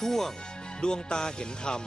ช่วง ดวงตาเห็นธรรม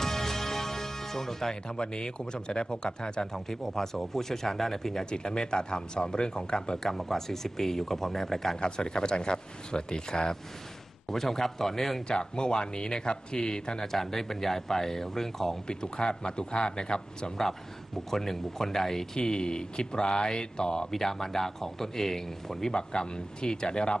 ช่วงดวงตาเห็นธรรมวันนี้คุณผู้ชมจะได้พบกับท่านอาจารย์ทองทิพย์โอภาโสผู้เชี่ยวชาญด้านอภิญญาจิตและเมตตาธรรมสอนเรื่องของการเปิดกรรมมากว่า 40 ปี อยู่กับผมในรายการครับ สวัสดีครับอาจารย์ครับ สวัสดีครับ คุณผู้ชมครับต่อเนื่องจากเมื่อวานนี้นะครับที่ท่านอาจารย์ได้บรรยายไปเรื่องของปิตุคาตมาตุคาตนะครับสำหรับบุคคลหนึ่งบุคคลใดที่คิดร้ายต่อบิดามารดาของตนเอง ผลวิบากกรรมที่จะได้รับ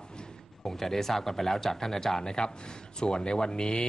คงจะได้ทราบกันไปแล้วจากท่านอาจารย์นะครับ ส่วนในวันนี้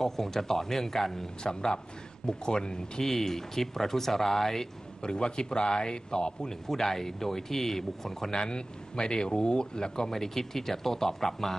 ก็คงจะต่อเนื่องกันสำหรับบุคคลที่คิดประทุษร้าย หรือว่าคิดร้ายต่อผู้หนึ่งผู้ใด โดยที่บุคคลคนนั้นไม่ได้รู้ แล้วก็ไม่ได้คิดที่จะโต้ตอบกลับมา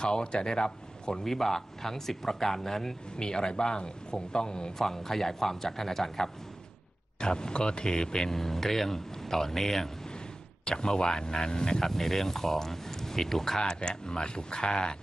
เขาจะได้รับผลวิบากทั้ง 10 ประการนั้นมีอะไรบ้างคงต้องฟังขยายความจากท่านอาจารย์ครับ ครับก็ถือเป็นเรื่องต่อเนื่องจากเมื่อวานนั้นนะครับในเรื่องของปิตุคาตและมาตุคาต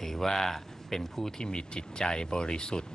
ถือว่าเป็นผู้ที่มีจิตใจบริสุทธิ์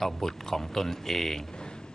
ต่อบุตรของตนเอง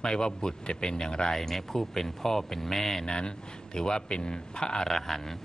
ไม่ว่าบุตรจะเป็นอย่างไรเนี่ยผู้เป็นพ่อเป็นแม่นั้น ถือว่าเป็นพระอรหันต์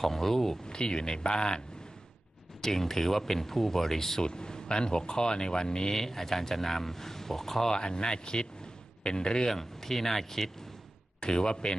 ของลูกที่อยู่ในบ้าน จึงถือว่าเป็นผู้บริสุทธิ์ เพราะฉะนั้นหัวข้อในวันนี้อาจารย์จะนำหัวข้ออันน่าคิดเป็นเรื่องที่น่าคิด ถือว่าเป็น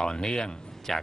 ต่อเนื่องจาก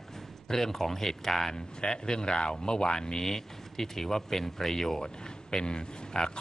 เรื่องของเหตุการณ์ และเรื่องราวเมื่อวานนี้ที่ถือว่าเป็นประโยชน์ เป็น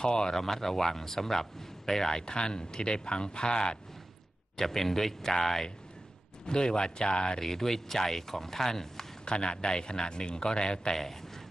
ข้อระมัดระวังสำหรับหลายๆท่านที่ได้พังพาด จะเป็นด้วยกาย ด้วยวาจาหรือด้วยใจของท่าน ขนาดใดขนาดหนึ่งก็แล้วแต่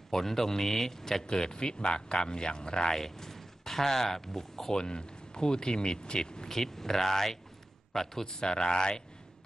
ผลตรงนี้จะเกิดวิบากกรรมอย่างไร ถ้าบุคคลผู้ที่มีจิตคิดร้าย ประทุษร้าย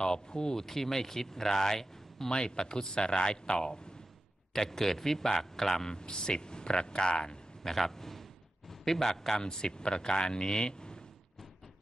ต่อผู้ที่ไม่คิดร้าย ไม่ประทุษร้ายตอบ จะเกิดวิบากกรรมสิบประการนะครับ วิบากกรรมสิบประการนี้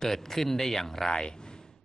เกิดขึ้นได้อย่างไร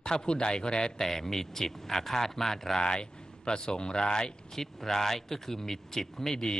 ถ้าผู้ใดก็แล้วแต่มีจิตอาฆาตมาตร้าย ประสงค์ร้าย คิดร้ายก็คือมีจิตไม่ดี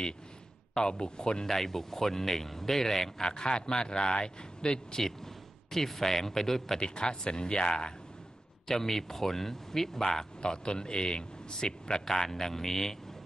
ต่อบุคคลใดบุคคลหนึ่ง ด้วยแรงอาฆาตมาร้าย ด้วยจิตที่แฝงไปด้วยปฏิฆะสัญญา จะมีผลวิบากต่อตนเอง 10 ประการดังนี้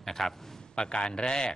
นะครับ ประการแรก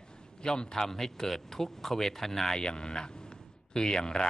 ย่อมทำให้เกิดทุกขเวทนาอย่างหนัก คืออย่างไร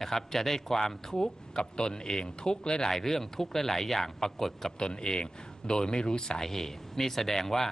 นะครับจะได้ความทุกข์กับตนเองทุกข์หลาย ๆ เรื่องทุกข์หลาย ๆ อย่างปรากฏกับตนเอง โดยไม่รู้สาเหตุ นี่แสดงว่า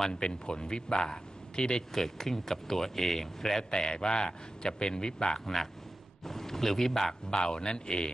มันเป็นผลวิบาก ที่ได้เกิดขึ้นกับตัวเอง แล้วแต่ว่าจะเป็นวิบากหนัก หรือวิบากเบานั่นเอง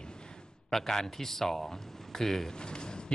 ประการที่สองคือ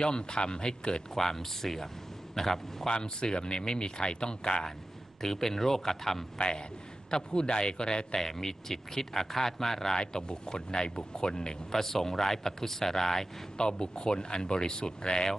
ย่อมทำให้เกิดความเสื่อมนะครับความเสื่อมเนี่ยไม่มีใครต้องการ ถือเป็นโรคกระทำแปดถ้าผู้ใดก็แล้วแต่มีจิตคิดอาฆาตมาร้ายต่อบุคคลใดบุคคลหนึ่ง ประสงค์ร้ายประทุษร้าย ต่อบุคคลอันบริสุทธิ์แล้ว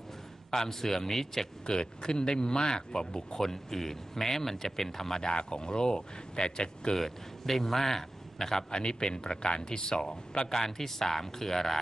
ความเสื่อมนี้จะเกิดขึ้นได้มากกว่าบุคคลอื่น แม้มันจะเป็นธรรมดาของโรค แต่จะเกิดได้มากนะครับ อันนี้เป็นประการที่สองประการที่สามคืออะไร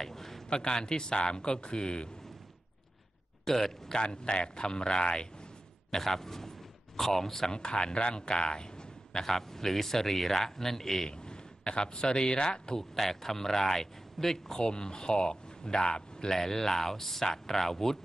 ประการที่สามก็คือ เกิดการแตกทำลายนะครับของสังขารร่างกายนะครับ หรือสรีระนั่นเองนะครับสรีระถูกแตกทำลายด้วยคมหอก ดาบแหลนหลาวศาสตราวุธ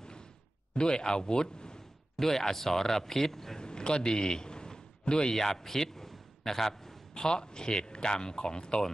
ด้วยอาวุธ ด้วยอสรพิษ ก็ดีด้วยยาพิษนะครับ เพราะเหตุกรรมของตน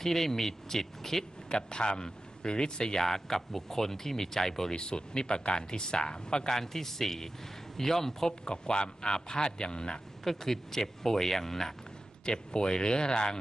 ที่ได้มีจิตคิดกระทำหรือริษยากับบุคคลที่มีใจบริสุทธิ์นี่ประการที่สามประการที่สี่ย่อมพบกับความอาพาธอย่างหนัก ก็คือเจ็บป่วยอย่างหนัก เจ็บป่วยเรื้อรัง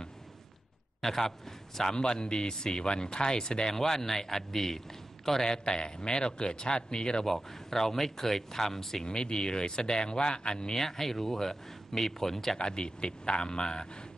นะครับสามวันดีสี่วันไข้แสดงว่าในอดีต ก็แล้วแต่แม้เราเกิดชาตินี้เราบอกเราไม่เคยทำสิ่งไม่ดีเลย แสดงว่าอันเนี้ยให้รู้เหอะมีผลจากอดีตติดตามมา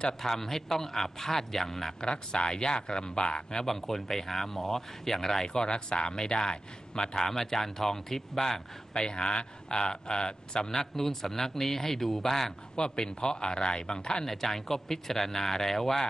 จะทำให้ต้องอาพาธอย่างหนักรักษายากลำบากนะบางคนไปหาหมออย่างไรก็รักษาไม่ได้ มาถามอาจารย์ทองทิพย์บ้าง ไปหาอ่าอ่าสำนักนู้นสำนักนี้ให้ดูบ้างว่าเป็นเพราะอะไร บางท่านอาจารย์ก็พิจารณาแล้วว่า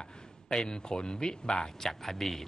เป็นผลวิบากจากอดีต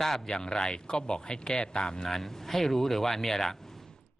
ทราบอย่างไรก็บอกให้แก้ตามนั้น ให้รู้เลยว่าเนี่ยละ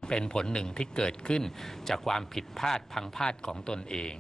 เป็นผลหนึ่งที่เกิดขึ้นจากความผิดพลาดพังพลาดของตนเอง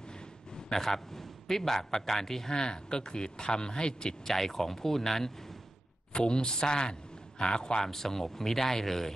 นะครับ วิบากประการที่ 5 ก็คือทำให้จิตใจของผู้นั้น ฟุ้งซ่านหาความสงบไม่ได้เลย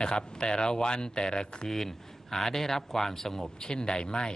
นะครับ แต่ละวันแต่ละคืนหาได้รับความสงบเช่นใดไม่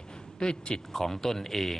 ด้วยจิตของตนเอง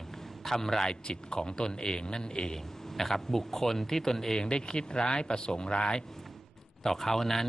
ทำลายจิตของตนเองนั่นเอง นะครับบุคคลที่ตนเองได้คิดร้ายประสงค์ร้าย ต่อเขานั้น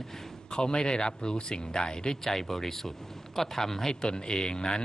เขาไม่ได้รับรู้สิ่งใดด้วยใจบริสุทธิ์ ก็ทำให้ตนเองนั้น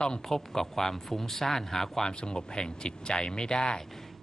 ต้องพบกับความฟุ้งซ่านหาความสงบแห่งจิตใจไม่ได้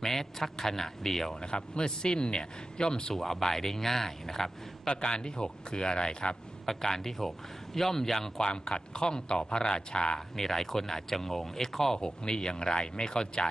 แม้สักขณะเดียวนะครับ เมื่อสิ้นเนี่ยย่อมสู่อบายได้ง่ายนะครับ ประการที่ 6 คืออะไรครับ ประการที่ 6 ย่อมยังความขัดข้องต่อพระราชา นี่หลายคนอาจจะงงเอ๊ะข้อ 6 นี่อย่างไรไม่เข้าใจ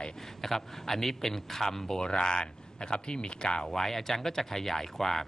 นะครับ อันนี้เป็นคำโบราณนะครับที่มีกล่าวไว้อาจารย์ก็จะขยายความ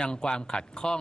ยังความขัดข้อง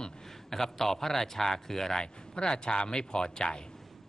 นะครับต่อพระราชาคืออะไร พระราชาไม่พอใจ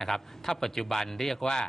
นะครับ ถ้าปัจจุบันเรียกว่า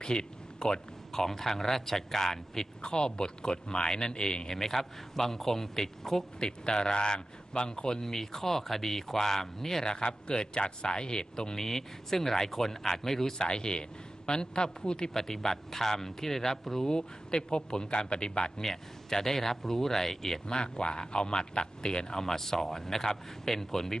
ผิดกฎ ของทางราชการผิดข้อบทกฎหมายนั่นเองเห็นไหมครับ บางคนติดคุกติดตาราง บางคนมีข้อคดีความนี่แหละครับเกิดจากสาเหตุตรงนี้ ซึ่งหลายคนอาจไม่รู้สาเหตุ เพราะฉะนั้นถ้าผู้ที่ปฏิบัติธรรมที่ได้รับรู้ได้พบผลการปฏิบัติเนี่ยจะได้รับรู้รายละเอียดมากกว่า เอามาตักเตือนเอามาสอนนะครับ เป็นผลวิ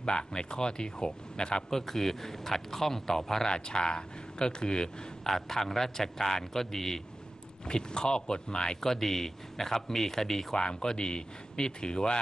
บากในข้อที่6นะครับก็คือขัดข้องต่อพระราชา ก็คืออทางราชการก็ดีผิดข้อกฎหมายก็ดีนะครับ มีคดีความก็ดี นี่ถือว่า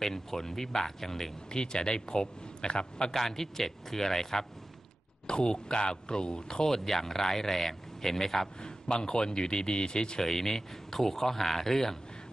เป็นผลวิบากอย่างหนึ่งที่จะได้พบนะครับ ประการที่ 7 คืออะไรครับ ถูกกล่าวกลู่โทษอย่างร้ายแรงเห็นไหมครับ บางคนอยู่ดีๆ เฉยๆนี่ถูกข้อหาเรื่อง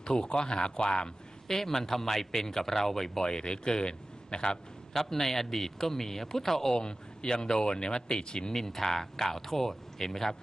ถูกข้อหาความ เอ๊ะมันทำไมเป็นกับเราบ่อยๆหรือเกินนะครับ ครับในอดีตก็มีพุทธองค์ยังโดนเนี่ยมาติฉินนินทากล่าวโทษเห็นไหมครับ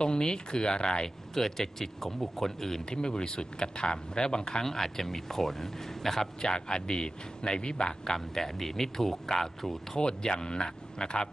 ตรงนี้คืออะไรเกิดจากจิตของบุคคลอื่นที่ไม่บริสุทธิ์กระทำและบางครั้งอาจจะมีผลนะครับ จากอดีตในวิบากกรรมแต่อดีตนี่ถูกกล่าวถูโทษอย่างหนักนะครับ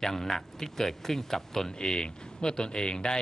อย่างหนักที่เกิดขึ้นกับตนเอง เมื่อตนเองได้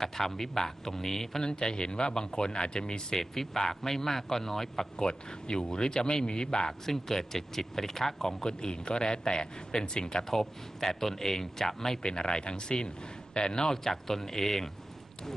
กระทำวิบากตรงนี้ เพราะนั้นจะเห็นว่าบางคนอาจจะมีเศษวิบากไม่มากก็น้อยปรากฏ อยู่หรือจะไม่มีวิบาก ซึ่งเกิดจากจิตปริฆะของคนอื่นก็แล้วแต่เป็นสิ่งกระทบ แต่ตนเองจะไม่เป็นอะไรทั้งสิ้น แต่นอกจากตนเอง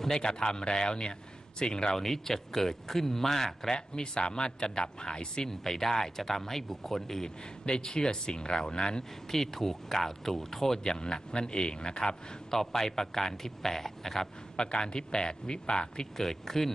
ได้กระทำแล้วเนี่ย สิ่งเหล่านี้จะเกิดขึ้นมากและไม่สามารถจะดับหายสิ้นไปได้ จะทำให้บุคคลอื่น ได้เชื่อสิ่งเหล่านั้นที่ถูกกล่าวตู่โทษอย่างหนักนั่นเองนะครับ ต่อไปประการที่8นะครับประการที่ 8 วิบากที่เกิดขึ้น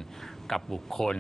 กับบุคคล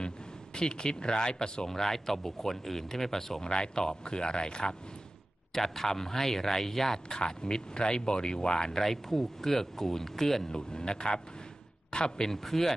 ที่คิดร้ายประสงค์ร้ายต่อบุคคลอื่น ที่ไม่ประสงค์ร้ายตอบคืออะไรครับจะทำให้ไร้ญาติขาดมิตร ไร้บริวาร ไร้ผู้เกื้อกูลเกื้อหนุนนะครับ ถ้าเป็นเพื่อน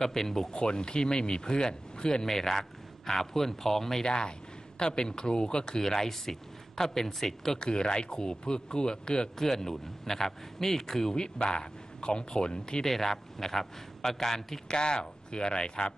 ก็เป็นบุคคลที่ไม่มีเพื่อน เพื่อนไม่รัก หาเพื่อนพ้องไม่ได้ ถ้าเป็นครูก็คือไร้สิทธิ์ ถ้าเป็นสิทธิ์ก็คือไร้ครูเพื่อเกื้อเกื้อเกื้อหนุนนะครับ นี่คือวิบากของผลที่ได้รับนะครับ ประการที่ 9 คืออะไรครับ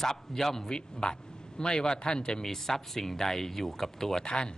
ทรัพย์ย่อมวิบัติ ไม่ว่าท่านจะมีทรัพย์สิ่งใดอยู่กับตัวท่าน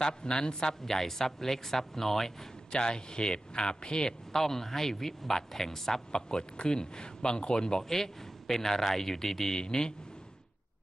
ทรัพย์นั้นทรัพย์ใหญ่ทรัพย์เล็กทรัพย์น้อย จะเหตุอาเพศต้องให้วิบัติแห่งทรัพย์ปรากฏขึ้น บางคนบอกเอ๊ะ เป็นอะไรอยู่ดีๆ นี่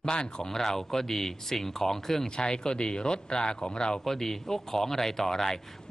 บ้านของเราก็ดี สิ่งของเครื่องใช้ก็ดี รถราของเราก็ดีโอ้ของอะไรต่ออะไร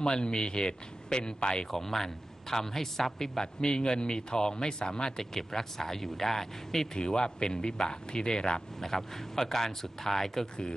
มันมีเหตุเป็นไปของมันทำให้ทรัพย์วิบัติมีเงินมีทองไม่สามารถจะเก็บรักษาอยู่ได้ นี่ถือว่าเป็นวิบากที่ได้รับนะครับ ประการสุดท้ายก็คือ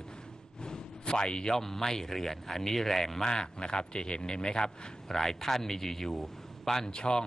ไฟย่อมไหม้เรือน อันนี้แรงมากนะครับ จะเห็นเห็นไหมครับ หลายท่านนี่อยู่ๆบ้านช่อง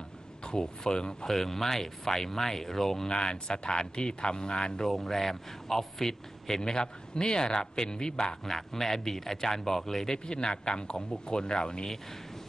ถูกเฟิงเพลิงไหม้ไฟไหม้โรงงานสถานที่ทำงานโรงแรมออฟฟิศเห็นไหมครับเนี่ยละเป็นวิบากหนักในอดีตอาจารย์บอกเลยได้พิจารณากรรมของบุคคลเหล่านี้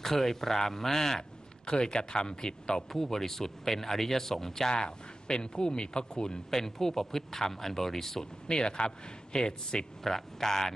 เคยปรามาสเคยกระทำผิดต่อผู้บริสุทธิ์ เป็นอริยสงฆ์เจ้า เป็นผู้มีพระคุณ เป็นผู้ประพฤติธรรมอันบริสุทธิ์นี่แหละครับ เหตุสิบประการ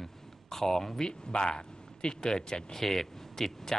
ของวิบากที่เกิดจากเหตุจิตใจ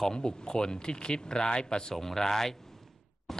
ของบุคคลที่คิดร้ายประสงค์ร้าย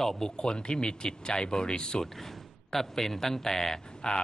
ต่อบุคคลที่มีจิตใจบริสุทธิ์ก็เป็นตั้งแต่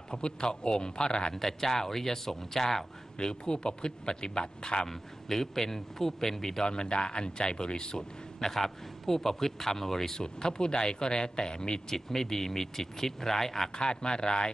พระพุทธองค์ พระอรหันตเจ้าอริยสงฆ์เจ้า หรือผู้ประพฤติปฏิบัติธรรม หรือเป็นผู้เป็นบิดรมารดาอันใจบริสุทธิ์นะครับ ผู้ประพฤติธรรมบริสุทธิ์ ถ้าผู้ใดก็แล้วแต่มีจิตไม่ดีมีจิตคิดร้ายอาฆาตมาร้าย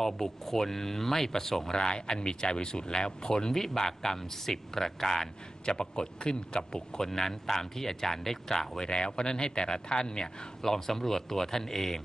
ต่อบุคคลไม่ประสงค์ร้ายอันมีใจบริสุทธิ์แล้ว ผลวิบากกรรม10ประการ จะปรากฏขึ้นกับบุคคลนั้นตามที่อาจารย์ได้กล่าวไว้แล้ว เพราะฉะนั้นให้แต่ละท่านเนี่ยลองสำรวจตัวท่านเอง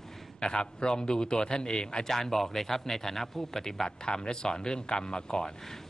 นะครับลองดูตัวท่านเองอาจารย์บอกเลยครับ ในฐานะผู้ปฏิบัติธรรมและสอนเรื่องกรรมมาก่อน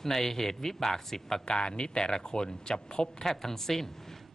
ในเหตุวิบาก10ประการนี้แต่ละคนจะพบแทบทั้งสิ้น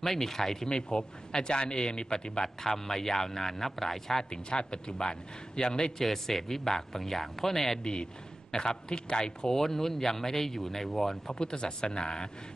ไม่มีใครที่ไม่พบ อาจารย์เองมีปฏิบัติธรรมมายาวนานนับหลายชาติถึงชาติปัจจุบัน ยังได้เจอเศษวิบากบางอย่าง เพราะในอดีตนะครับที่ไกลโพ้นนู้นยังไม่ได้อยู่ในวรพระพุทธศาสนา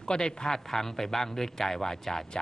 ก็ได้พลาดพังไปบ้างด้วยกายวาจาใจ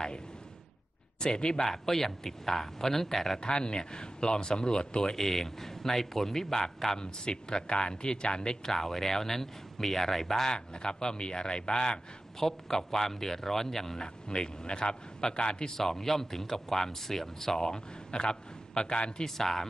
เศษวิบากก็ยังติดตาม เพราะฉะนั้นแต่ละท่านเนี่ยลองสำรวจตัวเอง ในผลวิบากกรรม 10 ประการที่อาจารย์ได้กล่าวไว้แล้วนั้นมีอะไรบ้างนะครับว่ามีอะไรบ้าง พบกับความเดือดร้อนอย่างหนักหนึ่งนะครับ ประการที่สองย่อมถึงกับความเสื่อมสองนะครับ ประการที่สาม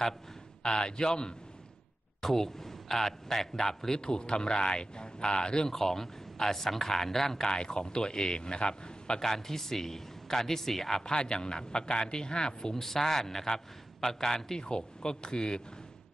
ครับย่อมถูกแตกดับหรือถูกทำลายาเรื่องของอสังขารร่างกายของตัวเองนะครับ ประการที่สี่การที่สี่อาพาธอย่างหนัก ประการที่ห้าฟุ้งซ่านนะครับ ประการที่หกก็คือ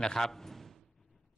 นะครับ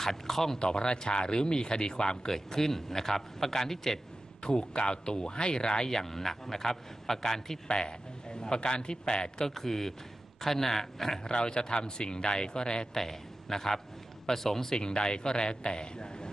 ขัดข้องต่อพระราชาหรือมีคดีความเกิดขึ้นนะครับ ประการที่ 7 ถูกกล่าวตู่ให้ร้ายอย่างหนักนะครับ ประการที่ 8 ประการที่ 8 ก็คือ ขณะเราจะทำสิ่งใดก็แล้วแต่นะครับ ประสงค์สิ่งใดก็แล้วแต่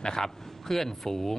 นะครับ เพื่อนฝูง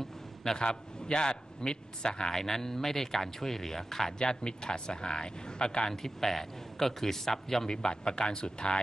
นะครับญาติมิตรสหายนั้นไม่ได้การช่วยเหลือขาดญาติมิตรขาดสหาย ประการที่ 8 ก็คือทรัพย์ย่อมวิบัติประการสุดท้าย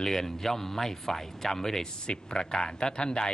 เรือนย่อมไม่ไฟจำไว้เลย 10 ประการ ถ้าท่านใด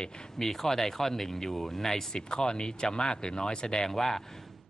มีข้อใดข้อหนึ่งอยู่ใน 10 ข้อนี้จะมากหรือน้อยแสดงว่า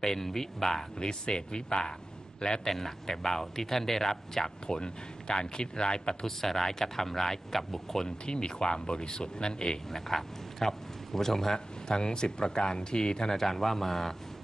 เป็นวิบากหรือเศษวิบาก แล้วแต่หนักแต่เบาที่ท่านได้รับจากผลการคิดร้ายประทุษร้ายกระทำร้ายกับบุคคลที่มีความบริสุทธิ์นั่นเองนะครับ ครับคุณผู้ชมฮะทั้ง 10 ประการที่ท่านอาจารย์ว่ามา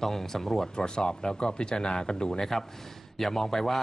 ต้องสำรวจตรวจสอบแล้วก็พิจารณากันดูนะครับ อย่ามองไปว่า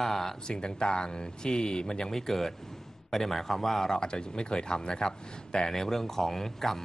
สิ่งต่างๆที่มันยังไม่เกิด ไม่ได้หมายความว่าเราอาจจะไม่เคยทำนะครับ แต่ในเรื่องของกรรม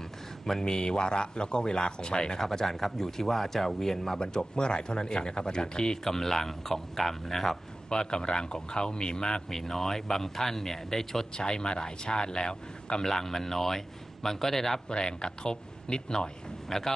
มันมีวาระแล้วก็เวลาของมันใช่ครับนะครับ อาจารย์ครับอยู่ที่ว่าจะเวียนมาบรรจบเมื่อไหร่เท่านั้นเองนะครับอาอจารยู่ย์ครับที่กำลังของกรรมนะครับว่ากำลังของเขามีมากมีน้อย บางท่านเนี่ยได้ชดใช้มาหลายชาติแล้วกำลังมันน้อย มันก็ได้รับแรงกระทบนิดหน่อย แล้วก็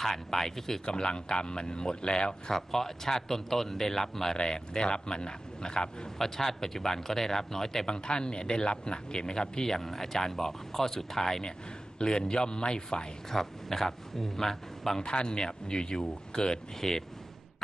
ผ่านไปก็คือกำลังกรรมมันหมดแล้ว ครับเพราะชาติต้นๆได้รับมาแรงได้รับมาหนักนะครับเพราะชาติปัจจุบันก็ได้รับน้อยแต่บางท่านเนี่ยได้รับหนักเห็นไหมครับที่อย่างอาจารย์บอกข้อสุดท้ายเนี่ยเรือนย่อมไม่ไฟครับ นะครับอืม มาบางท่านเนี่ยอยู่ๆเกิดเหตุ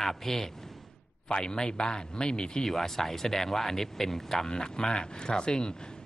อาเพศ ไฟไหม้บ้านไม่มีที่อยู่อาศัย แสดงว่าอันนี้เป็นกรรมหนักมาก ครับ ซึ่ง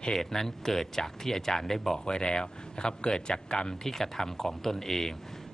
เหตุนั้นเกิดจากที่อาจารย์ได้บอกไว้แล้วนะครับเกิดจากกรรมที่กระทำของตนเอง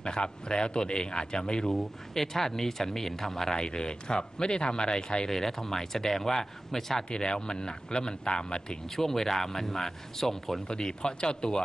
นะครับแล้วตนเองอาจจะไม่รู้เอะชาตินี้ฉันไม่เห็นทำอะไรเลยครับไม่ได้ทำอะไรใครเลยแล้วทำไมแสดงว่าเมื่อชาติที่แล้วมันหนักแล้วมันตามมาถึงช่วงเวลามันมาส่งผลพอดี เพราะเจ้าตัว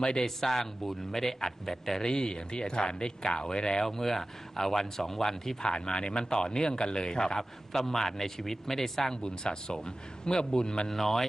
ไม่ได้สร้างบุญไม่ได้อัดแบตเตอรี่ อย่างที่อาจารย์ได้กล่าวไว้แล้ว เมื่ออ่าวันสองวันที่ผ่านมาเนี่ยมันต่อเนื่องกันเลยครับนะครับประมาทในชีวิตไม่ได้สร้างบุญสะสม เมื่อบุญมันน้อย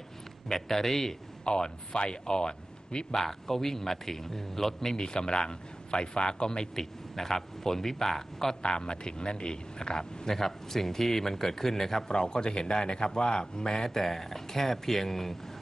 แบตเตอรี่อ่อนไฟอ่อน วิบากก็วิ่งมาถึงอืมรถไม่มีกำลัง ไฟฟ้าก็ไม่ติดนะครับ ผลวิบากก็ตามมาถึงนั่นเองนะครับนะครับ สิ่งที่มันเกิดขึ้นนะครับเราก็จะเห็นได้นะครับว่าแม้แต่แค่เพียง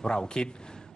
เราคิด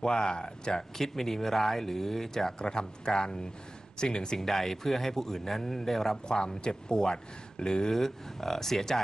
ว่าจะคิดไม่ดีไม่ร้าย หรือจะกระทำการสิ่งหนึ่งสิ่งใดเพื่อให้ผู้อื่นนั้นได้รับความเจ็บปวด หรือเอ่อเสียใจ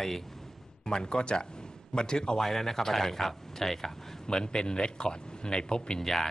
มันก็จะบันทึกเอาไว้แล้วนะครับอาใช่จารย์คครัรับบใช่ครับ เหมือนเป็นเรคคอร์ดในภพวิญญาณ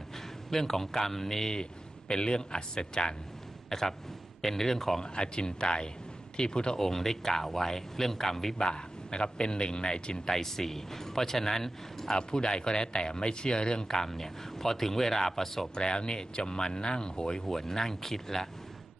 เรื่องของกรรมนี่เป็นเรื่องอัศจรรย์ นะครับ เป็นเรื่องของอาจินไตยที่พุทธองค์ได้กล่าวไว้เรื่องกรรมวิบากนะครับเป็นหนึ่งในจินไตสี่เพราะฉะนั้นผู้ใดก็แล้วแต่ไม่เชื่อเรื่องกรรมเนี่ยพอถึงเวลาประสบแล้วเนี่ยจะมานั่งโหยหวนนั่งคิดละ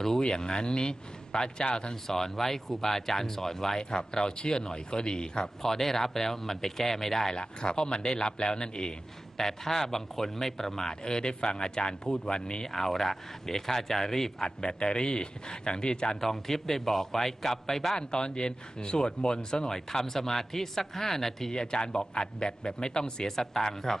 รู้อย่างนั้นนี่พระเจ้าท่านสอนไว้ครูบาอาจารย์สอนไว้ ครับเราเชื่อหน่อยก็ดี ครับพอได้รับแล้วมันไปแก้ไม่ได้ละ ครับ เพราะมันได้รับแล้วนั่นเอง แต่ถ้าบางคนไม่ประมาทเออได้ฟังอาจารย์พูดวันนี้เอาละเดี๋ยวข้าจะรีบอัดแบตเตอรี่ อย่างที่อาจารย์ทองทิพย์ได้บอกไว้กลับไปบ้านตอนเย็นอืมสวดมนต์ซะหน่อยทำสมาธิสัก 5 นาที อาจารย์บอกอัดแบตแบบไม่ต้องเสียสตังค์ครับ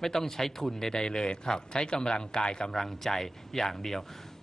ไม่ต้องใช้ทุนใดๆเลย ครับ ใช้กำลังกายกำลังใจอย่างเดียว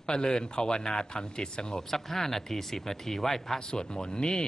ประเริญภาวนาทำจิตสงบสัก 5 นาที 10 นาทีไหว้พระสวดมนต์นี่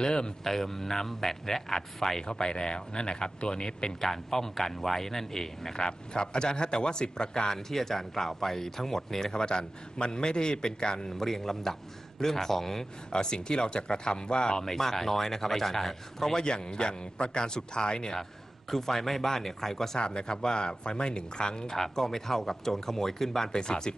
เริ่มเติมน้ำแบตและอัดไฟเข้าไปแล้วนั่นนะครับ ตัวนี้เป็นการป้องกันไว้นั่นเองนะครับครับอาจารย์ฮะแต่ว่า 10 ประการที่อาจารย์กล่าวไปทั้งหมดนี้นะครับ อาจารย์มันไม่ได้เป็นการเรียงลำดับเรื่องครับของเอ่อสิ่งที่เราจะกระทำว่าอ๋อไม่ใช่มากน้อยนะครับไม่อาจารย์ใช่ฮะเพราะว่าอย่างครับอย่างประการสุดท้ายเนี่ย ครับ คือไฟไหม้บ้านเนี่ยใครก็ทราบนะครับว่าไฟไหม้หนึ่งครั้ง ครับก็ไม่เท่ากับโจรขโมยขึ้นบ้านเป็นคสิรับบสิบ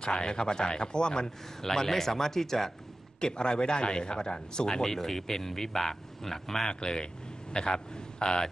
ครั้งใช่นะครับอาจารย์ครับเพราะว่ามันร้ายมันไม่แรงสามารถที่จะเก็บอะไรไว้ได้เลยใช่ครับอาจารย์ศูนอัย์หมดนี้เลยถือเป็นวิบากหนักมากเลยนะครับเอ่อ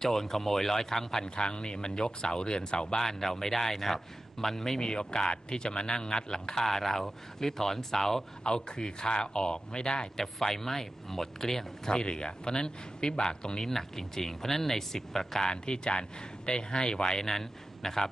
โจรขโมยร้อยครั้งพันครั้งนี่มันยกเสาเรือนเสาบ้านเราไม่ได้นะครับ มันไม่มีโอกาสที่จะมานั่งงัดหลังคาเรา หรือถอนเสาเอาคือคาออกไม่ได้ แต่ไฟไหม้หมดเกลี้ยงครับไม่เหลือ เพราะฉะนั้นวิบากตรงนี้หนักจริง ๆ เพราะฉะนั้นใน 10 ประการที่อาจารย์ได้ให้ไว้นั้นนะครับ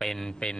เป็นเป็น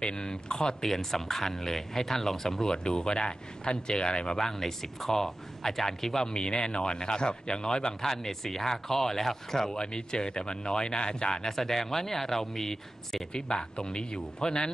เป็นข้อเตือนสำคัญเลย ให้ท่านลองสำรวจดูก็ได้ ท่านเจออะไรมาบ้างใน 10 ข้อ อาจารย์คิดว่ามีแน่นอนนะครับ ครับอย่างน้อยบางท่านเนี่ยสี่ห้าข้อแล้วครับ โอ้อันนี้เจอแต่มันน้อยนะอาจารย์นะแสดงว่าเนี่ยเรามีเศษวิบากตรงนี้อยู่ เพราะฉะนั้น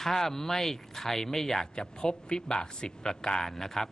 ถ้าไม่ใครไม่อยากจะพบวิบาก10ประการนะครับ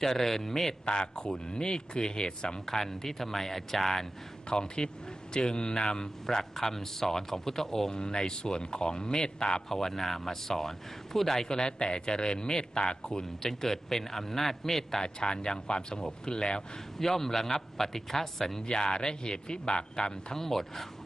เจริญเมตตาคุณนี่คือเหตุสำคัญที่ทำไมอาจารย์ ทองทิพย์ จึงนำปรักคำสอนของพุทธองค์ในส่วนของเมตตาภาวนามาสอน ผู้ใดก็แล้วแต่เจริญเมตตาคุณ จนเกิดเป็นอำนาจเมตตาฌานยังความสงบขึ้นแล้ว ย่อมระงับปฏิฆะสัญญาและเหตุวิบากกรรมทั้งหมด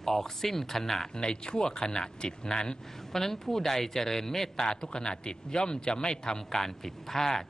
ออกสิ้นขณะในชั่วขณะจิตนั้น เพราะฉะนั้นผู้ใดเจริญเมตตาทุกขณะจิตย่อมจะไม่ทำการผิดพลาด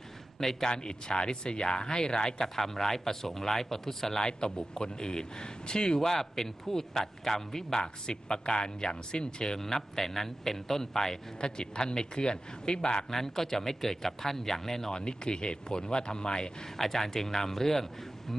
ในการอิจฉาริษยาให้ร้ายกระทำร้ายประสงค์ร้ายประทุษร้ายต่อบุคคลอื่น ชื่อว่าเป็นผู้ตัดกรรมวิบากสิบประการอย่างสิ้นเชิงนับแต่นั้นเป็นต้นไปถ้าจิตท่านไม่เคลื่อน วิบากนั้นก็จะไม่เกิดกับท่านอย่างแน่นอนนี่คือเหตุผลว่าทำไม อาจารย์จึงนำเรื่อง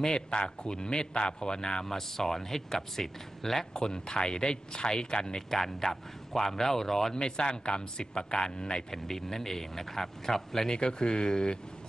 เมตตาคุณเมตตาภาวนามาสอนให้กับสิทธิ์และคนไทยได้ใช้กันในการดับ ความเร่าร้อนไม่สร้างกรรมสิบประการในแผ่นดินนั่นเองนะครับ ครับ และนี่ก็คือ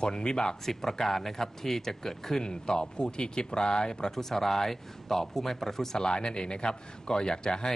ผลวิบาก 10 ประการนะครับที่จะเกิดขึ้นต่อผู้ที่คิดร้าย ประทุษร้าย ต่อผู้ไม่ประทุษร้ายนั่นเองนะครับ ก็อยากจะให้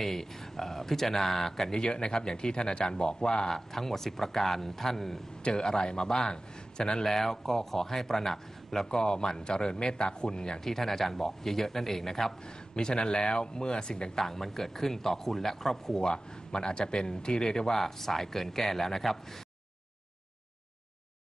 พิจารณากันเยอะๆนะครับ อย่างที่ท่านอาจารย์บอกว่าทั้งหมด 10 ประการท่านเจออะไรมาบ้าง ฉะนั้นแล้วก็ขอให้ประหนัก แล้วก็หมั่นเจริญเมตตาคุณอย่างที่ท่านอาจารย์บอกเยอะๆนั่นเองนะครับมิฉะนั้นแล้วเมื่อสิ่งต่างๆ มันเกิดขึ้นต่อคุณและครอบครัว มันอาจจะเป็นที่เรียกได้ว่าสายเกินแก้แล้วนะครับ